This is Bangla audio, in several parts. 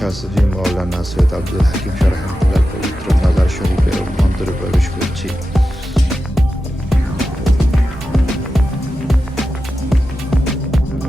শাহ সুফি মৌলানা সৈয়দ আব্দুল হাকিম শাহ রহমতুল্লাহ পবিত্র মাজার শরীফের অভ্যন্তরে প্রবেশ করছি।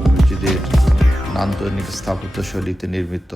মসজিদের নান্দনিক স্থাপত্য নির্মিত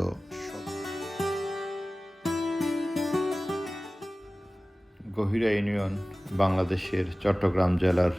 গহিরা ইউনিয়ন বাংলাদেশের চট্টগ্রাম জেলার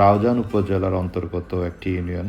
রাউজান উপজেলার অন্তর্গত একটি ইউনিয়ন।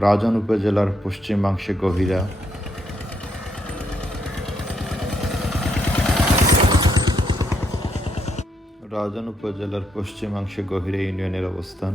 রাউজান উপজেলার পশ্চিমাংশে গভীরা। রাউজান উপজেলার পশ্চিমাংশে গভীরা ইউনিয়নের অবস্থান।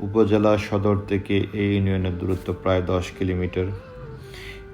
উপজেলা সদর থেকে এই ইউনিয়নের দূরত্ব প্রায় দশ কিলোমিটার।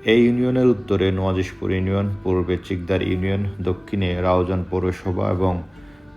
এই ইউনিয়নের উত্তরে নোয়াজিশপুর ইউনিয়ন, পূর্বে চিকদার ইউনিয়ন, দক্ষিণে রাউজান পৌরসভা এবং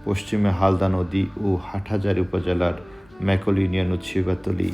পশ্চিমে হালদা নদী ও হাটহাজারি উপজেলার মেকল ইউনিয়ন ও শিবাতলি।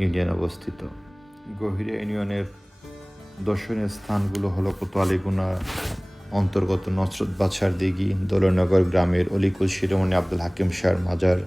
ইউনিয়ন অবস্থিত। গহিরা ইউনিয়নের দর্শনীয় স্থানগুলো হলো কোতোয়ালিগুনা অন্তর্গত নসরত বাছার দিঘি দোলনগর গ্রামের অলিকুল শিরোমণি আব্দুল হাকিম শাহর মাজার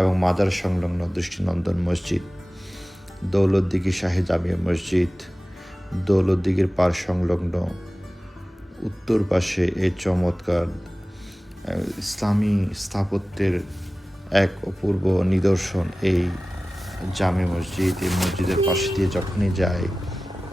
এবং মাজার সংলগ্ন দৃষ্টিনন্দন মসজিদ, দৌলতদিঘি শাহী জামিয়া মসজিদ, দৌলতদিঘির পার সংলগ্ন উত্তর পাশে এই চমৎকার ইসলামী স্থাপত্যের এক অপূর্ব নিদর্শন এই জামে মসজিদ, এই মসজিদের পাশে দিয়ে যখনই যাই,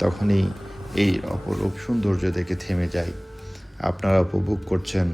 তখনই এই অপরূপ সৌন্দর্য দেখে থেমে যাই। আপনারা উপভোগ করছেন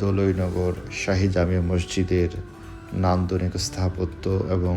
দোলইনগর শাহী জামে মসজিদের নান্দনিক স্থাপত্য এবং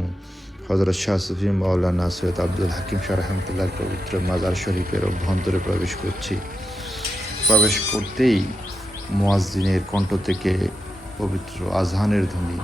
হজরত শাহ সুফি মৌলানা সৈয়দ আব্দুল হাকিম শাহ রহমতুল্লাহ পবিত্র মাজার শরীফের অভ্যন্তরে প্রবেশ করছি। প্রবেশ করতেই মুয়াজ্জিনের কণ্ঠ থেকে পবিত্র আজহানের ধ্বনি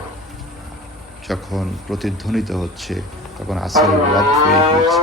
যখন প্রতিধ্বনিত হচ্ছে তখন আসল গিয়েছে।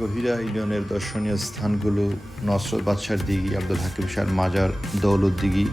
গহিরা ইউনিয়নের দর্শনীয় স্থানগুলো নসরত বাদশার দিঘি, আব্দুল হাকিম শাহর মাজার দৌলত দিঘি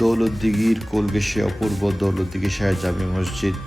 দৌলত দিঘির কোলগেশে অপূর্ব দৌলত শাহের জামি মসজিদ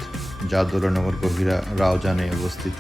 যা দোলনগর গহিরা রাওজানে অবস্থিত।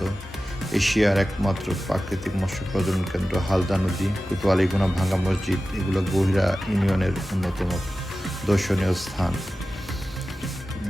এশিয়ার একমাত্র প্রাকৃতিক মৎস্য প্রজনন কেন্দ্র হালদা নদী কুতুয়ালিগুনা ভাঙ্গা মসজিদ, এগুলো গহিরা ইউনিয়নের অন্যতম দর্শনীয় স্থান।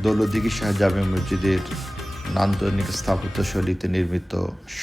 দৌলতদিঘি শাহ জামে মসজিদের নান্দনিক স্থাপত্য শৈলীতে নির্মিত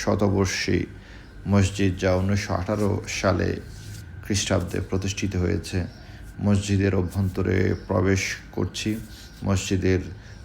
শতবর্ষী মসজিদ যা উনিশশো আঠারো সালে খ্রিস্টাব্দে প্রতিষ্ঠিত হয়েছে। মসজিদের অভ্যন্তরে প্রবেশ করছি। মসজিদের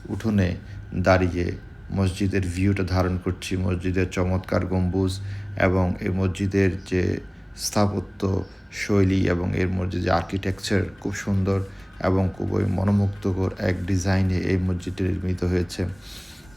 উঠোনে দাঁড়িয়ে মসজিদের ভিউটা ধারণ করছি। মসজিদের চমৎকার গম্বুজ এবং এই মসজিদের যে স্থাপত্য শৈলী এবং এর মধ্যে যে আর্কিটেকচার খুব সুন্দর এবং খুবই মনোমুগ্ধকর এক ডিজাইনে এই মসজিদটি নির্মিত হয়েছে।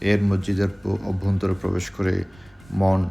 এর মসজিদের অভ্যন্তরে প্রবেশ করে মন,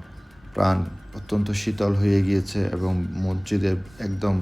প্রাণ অত্যন্ত শীতল হয়ে গিয়েছে এবং মসজিদের একদম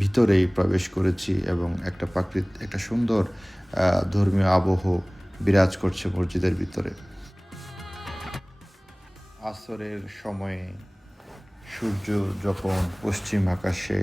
ভিতরেই প্রবেশ করেছি এবং একটা প্রাকৃত, একটা সুন্দর ধর্মীয় আবহ বিরাজ করছে মসজিদের ভিতরে। আসরের সময়ে সূর্য যখন পশ্চিম আকাশে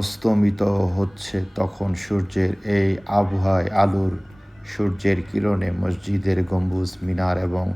অস্তমিত হচ্ছে, তখন সূর্যের এই আবহাওয়ায় আলোর সূর্যের কিরণে মসজিদের গম্বুজ, মিনার এবং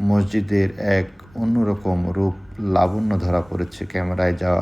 মসজিদের এক অন্যরকম রূপ লাবণ্য ধরা পড়েছে, ক্যামেরায় যা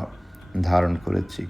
ধারণ করেছি।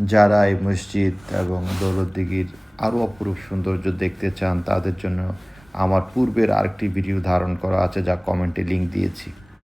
যারা এই মসজিদ এবং দৌলতদিঘির আরও অপরূপ সৌন্দর্য দেখতে চান, তাদের জন্য আমার পূর্বের আরেকটি ভিডিও ধারণ করা আছে, যা কমেন্টে লিঙ্ক দিয়েছি।